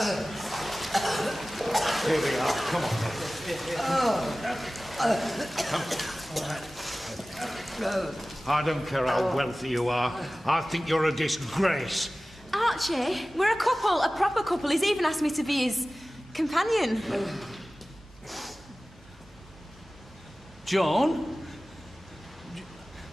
Here we are. Come on. Come. I don't care how wealthy you are. I think you're a disgrace. Archie, we're a couple, a proper couple. He's even asked me to be his companion. John?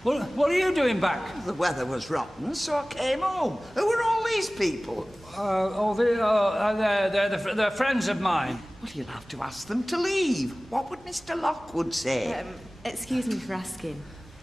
What, what are you doing back? The weather was rotten, so I came home. Who are all these people? Uh, oh, they, uh, uh, they're, they're, the they're friends of mine. Well, you'll have to ask them to leave. What would Mr. Lockwood say? Um, excuse me for asking,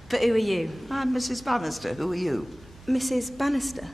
but who are you? I'm Mrs. Bannister. Who are you? Mrs. Bannister?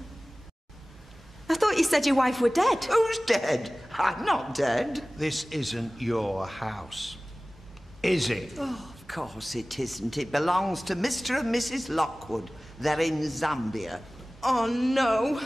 I thought you said your wife were dead. Who's dead? I'm not dead. This isn't your house, is it? Oh, of course it isn't. It belongs to Mr. and Mrs. Lockwood. They're in Zambia. Oh, no.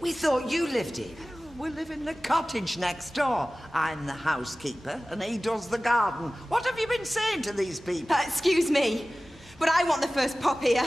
We thought you lived here. We live in the cottage next door. I'm the housekeeper, and he does the garden. What have you been saying to these people? Uh, excuse me, but I want the first pop here.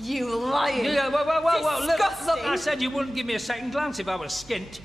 You lying. Yeah, well, well, well, well look, look, I said you wouldn't give me a second glance if I was skint.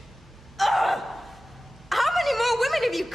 How many more women have you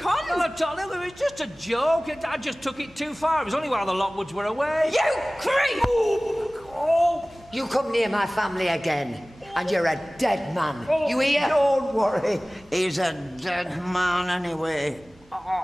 Oh, darling, it was just a joke. I just took it too far. It was only while the Lockwoods were away. You creep! Oh, You come near my family again, and you're a dead man. Oh, you hear? Don't worry. He's a dead man anyway.